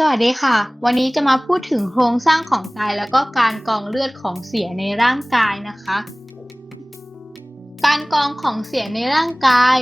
สวัสดีค่ะ วันนี้จะมาพูดถึงโครงสร้างของไตแล้วก็การกรองเลือดของเสียในร่างกายนะคะ การกรองของเสียในร่างกาย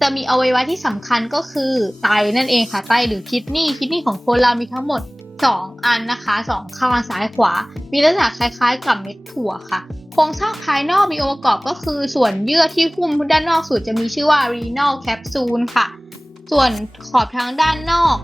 จะมีอวัยวะที่สำคัญก็คือไตนั่นเองค่ะไตหรือคิดนี่คิดนี่ของคนเรามีทั้งหมด 2 อันนะคะ2ข้างซ้ายขวา มีลักษณะคล้ายๆ กับเม็ดถั่วค่ะ โครงสร้างภายนอกมีองค์ประกอบก็คือส่วนเยื่อที่หุ้มด้านนอกสุดจะมีชื่อว่า renal capsule ค่ะ ส่วนขอบทางด้านนอก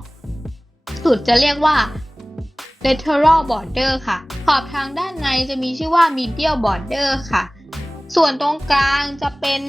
สุดจะเรียกว่า lateral border ค่ะ ขอบทางด้านในจะมีชื่อว่า medial border ค่ะ ส่วนตรงกลางจะเป็น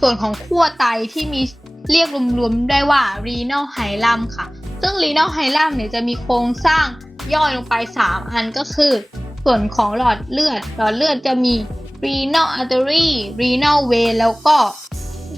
ส่วนของขั้วไตที่มีเรียกรวมๆได้ว่า renal hilum ค่ะ ซึ่ง renal hilum เนี่ยจะมีโครงสร้างย่อยลงไป 3 อันก็คือ ส่วนของหลอดเลือด หลอดเลือดจะมี renal artery renal vein แล้วก็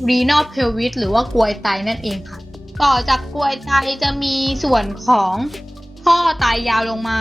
renal pelvis หรือว่ากรวยไตนั่นเองค่ะ ต่อจากกรวยไตจะมีส่วนของท่อไตยาวลงมา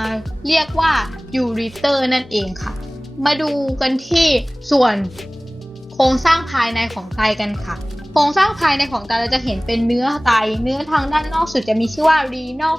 เรียกว่า ureter นั่นเองค่ะ มาดูกันที่ส่วนโครงสร้างภายในของไตกันค่ะโครงสร้างภายในของไตเราจะเห็นเป็นเนื้อไต เนื้อทางด้านนอกสุดจะมีชื่อว่า renal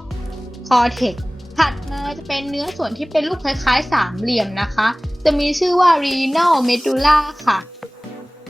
cortex ถัดมาจะเป็นเนื้อส่วนที่เป็นรูปคล้ายๆ สามเหลี่ยมนะคะ จะมีชื่อว่า renal medulla ค่ะ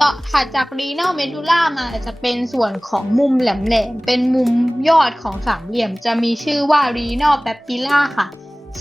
ต่อถัดจาก renal medulla มาจะเป็นส่วนของมุมแหลมๆ เป็นมุมยอดของสามเหลี่ยม จะมีชื่อว่า renal papilla ค่ะ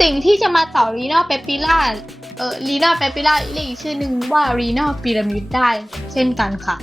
สิ่งที่จะมาต่อ renal papilla เออ renal papilla เรียกอีกชื่อหนึ่งว่า renal pyramid ได้ เช่นกันค่ะ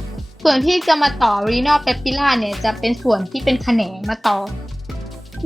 ส่วนที่จะมาต่อ renal papilla เนี่ยจะเป็นส่วนที่เป็นแขนงมาต่อ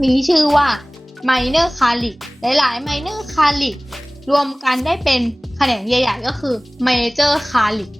มีชื่อว่า minor cardiac หลายๆ minor cardiac รวมกันได้เป็นแขนงใหญ่ๆก็คือไมเจอร์คาริค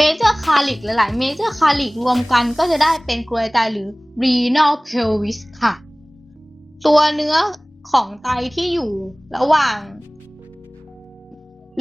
major cardiac major cardiac หลายๆ major cardiac รวมกันก็จะได้เป็นกรวยไตหรือ renal pelvis ค่ะ ตัวเนื้อของไตที่อยู่ระหว่าง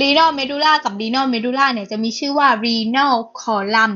renal medulla กับ renal medulla เนี่ยจะมีชื่อว่า renal column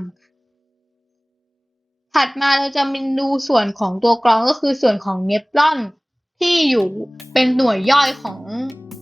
ถัดมาเราจะมาดูส่วนของตัวกรองก็คือส่วนของเนปรอนที่อยู่เป็นหน่วยย่อยของ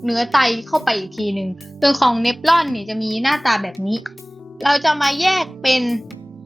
เนื้อไตเข้าไปอีกทีหนึ่งส่วนของเนปรอนเนี่ยจะมีหน้าตาแบบนี้ เราจะมาแยกเป็น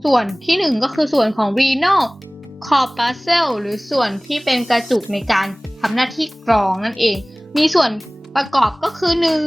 ส่วนที่หนึ่งก็คือส่วนของ renal corpuscle หรือส่วนที่เป็นกระจุกในการทำหน้าที่กรองนั่นเอง มีส่วนประกอบก็คือหนึ่ง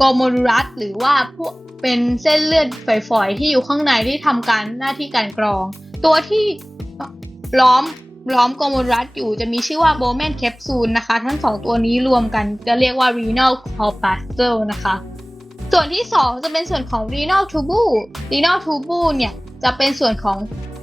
glomerulus หรือว่าพวกเป็นเส้นเลือดฝอยๆ ที่อยู่ข้างในที่ทำการหน้าที่การกรอง ตัวที่ล้อมล้อม glomerulus อยู่จะมีชื่อว่า Bowman capsule นะคะ ทั้งสองตัวนี้รวมกันจะเรียกว่า renal corpuscle นะคะ ส่วนที่ 2 จะเป็นส่วนของ renal tubule renal tubule เนี่ยจะเป็นส่วนของ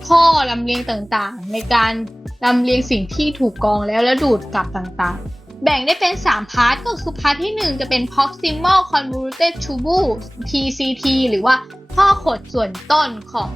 ท่อลำเลียงต่างๆ ในการลำเลียงสิ่งที่ถูกกรองแล้วแล้วดูดกลับต่างๆ แบ่งได้เป็น 3 พาร์ทก็คือพาร์ทที่ 1 จะเป็น proximal convoluted tubule PCT หรือว่าท่อขดส่วนต้นของ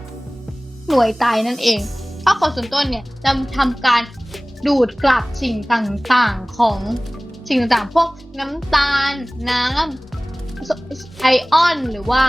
หน่วยไตนั่นเองท่อขดส่วนต้นเนี่ยจะทำการดูดกลับสิ่งต่างๆของสิ่งต่างๆ พวกน้ำตาล น้ำ ไอออนหรือว่า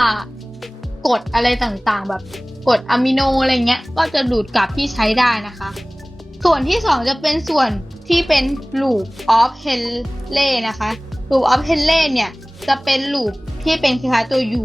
กรดอะไรต่างๆ แบบกรดอะมิโนอะไรเงี้ย ก็จะดูดกลับที่ใช้ได้นะคะ ส่วนที่ 2 จะเป็นส่วนที่เป็น loop of Henle นะคะ loop of Henle เนี่ยจะเป็นลูปที่เป็นคล้ายๆตัว U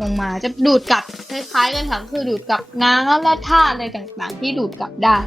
ลงมา จะดูดกลับคล้ายๆกันค่ะคือดูดกลับน้ำและธาตุอะไรต่างๆ ที่ดูดกลับได้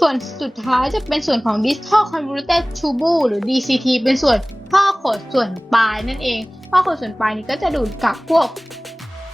ส่วนสุดท้ายจะเป็นส่วนของ distal convoluted tubule หรือ DCT เป็นส่วน ท่อขดส่วนปลายนั่นเองท่อขดส่วนปลายนี้ก็จะดูดกับพวก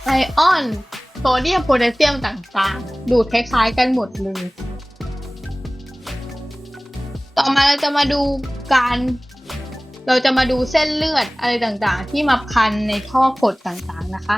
ไอออนโซเดียมโพแทสเซียมต่างๆ ดูดคล้ายๆกันหมดเลย ต่อมาเราจะมาดูการ เราจะมาดูเส้นเลือดอะไรต่างๆ ที่มาพันในท่อขดต่างๆนะคะ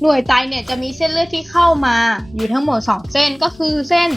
หน่วยไตเนี่ยจะมีเส้นเลือดที่เข้ามาอยู่ทั้งหมด 2 เส้นก็คือเส้น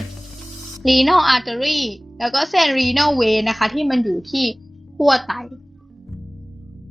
renal artery แล้วก็เส้น renal vein นะคะ ที่มันอยู่ที่ ขั้วไต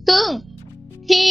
ซึ่งที่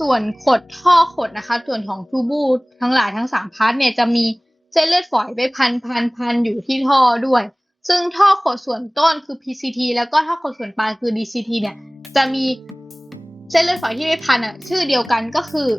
ส่วนขดท่อขดนะคะ ส่วนของทูบูทั้งหลายทั้งสามพาร์ทเนี่ยจะมีเส้นเลือดฝอยไปพันพันพันอยู่ที่ท่อด้วย ซึ่งท่อขดส่วนต้นคือ PCT แล้วก็ท่อขดส่วนปลายคือ DCT เนี่ย จะมีเส้นเลือดฝอยที่ไปพันอะ ชื่อเดียวกันก็คือ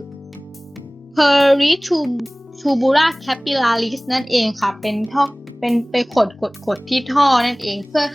peritubular capillaris นั่นเองค่ะ เป็นท่อเป็นไปขดขดขดที่ท่อนั่นเองเพื่อ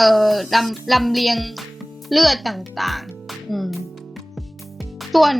เอ่อลำลำเลียงเลือดต่างๆ อืม ส่วน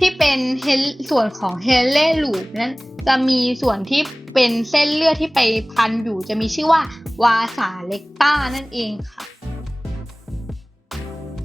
ที่เป็นเฮลส่วนของเฮเลลูปนั้น จะมีส่วนที่เป็นเส้นเลือดที่ไปพันอยู่ จะมีชื่อว่าวาสาเล็กต้านั่นเองค่ะ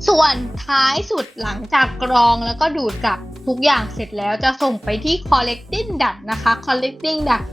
ส่วนท้ายสุดหลังจากกรองแล้วก็ดูดกลับทุกอย่างเสร็จแล้วจะส่งไปที่ collecting duct นะคะ collecting duct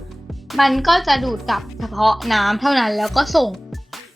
มันก็จะดูดกลับเฉพาะน้ำเท่านั้นแล้วก็ส่ง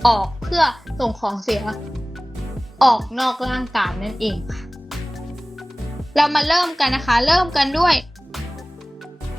ออกเพื่อส่งของเสียออกนอกร่างกายนั่นเองค่ะเรามาเริ่มกันนะคะ เริ่มกันด้วย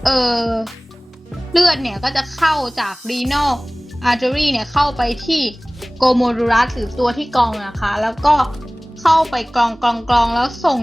เออเลือดเนี่ยก็จะเข้าจาก renal artery เนี่ยเข้าไปที่ glomerulus หรือตัวที่กรองนะคะ แล้วก็เข้าไปกรองกรองกรองแล้วส่ง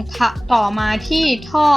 ต่อมาที่ท่อ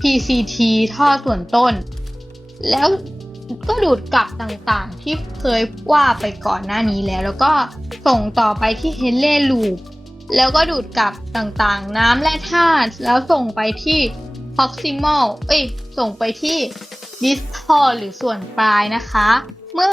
PCT ท่อส่วนต้น แล้ว ก็ดูดกลับต่างๆ ที่เคยว่าไปก่อนหน้านี้แล้ว แล้วก็ส่งต่อไปที่เฮเลลูปแล้วก็ดูดกลับต่างๆ น้ำและธาตุแล้วส่งไปที่ proximal เอ้ย ส่งไปที่ distal หรือส่วนปลายนะคะ เมื่อ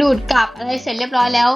ดูดกลับอะไรเสร็จเรียบร้อยแล้ว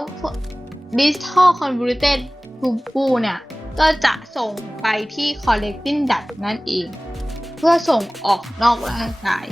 distal convoluted tubule เนี่ย ก็จะส่งไปที่ collecting duct นั่นเอง เพื่อส่งออกนอกร่างกาย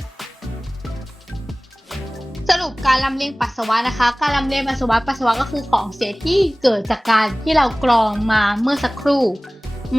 สรุปการลำเลียงปัสสาวะนะคะ การลำเลียงปัสสาวะปัสสาวะก็คือของเสียที่เกิดจากการที่เรากรองมาเมื่อสักครู่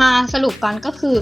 มาสรุปกันก็คือ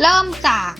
เริ่มจาก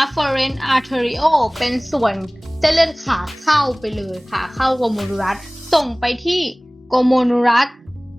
afferent arteriole เป็นส่วนเส้นเลือดขาเข้าไปเลยขาเข้าโกโมนูรัสส่งไปที่โกโมนูรัส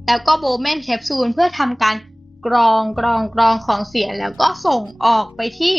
แล้วก็โบเมนแคปซูลเพื่อทำการกรองกรองกรองของเสียแล้วก็ส่งออกไปที่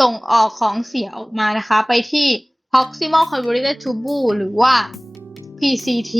ส่งออกของเสียออกมานะคะ ไปที่ proximal convoluted tubule หรือว่า PCT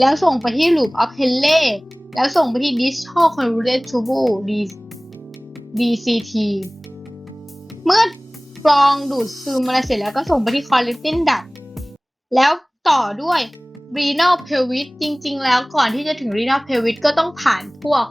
แล้วส่งไปที่ loop of Henle แล้วส่งไปที่ distal convoluted tubule DCT เมื่อกรองดูดซึมอะไรเสร็จแล้วก็ส่งไปที่ collecting duct แล้วต่อด้วย renal pelvis จริง ๆ แล้วก่อนที่จะถึง renal pelvis ก็ต้องผ่านพวก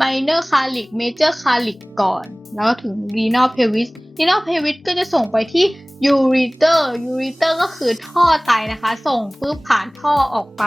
minor cardiac major cardiac ก่อน แล้วถึง renal pelvis renal pelvis ก็จะส่งไปที่ ureter ureter ก็คือท่อไตนะคะ ส่งปุ๊บผ่านท่อออกไป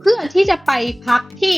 เพื่อที่จะไปพักที่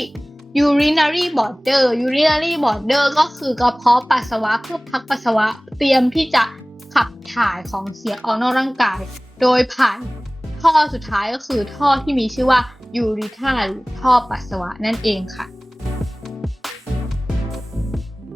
urinary border urinary border ก็คือกระเพาะปัสสาวะเพื่อพักปัสสาวะเตรียมที่จะขับถ่ายของเสียออกนอกร่างกาย โดยผ่านท่อสุดท้ายก็คือท่อที่มีชื่อว่า urethra หรือท่อปัสสาวะนั่นเองค่ะ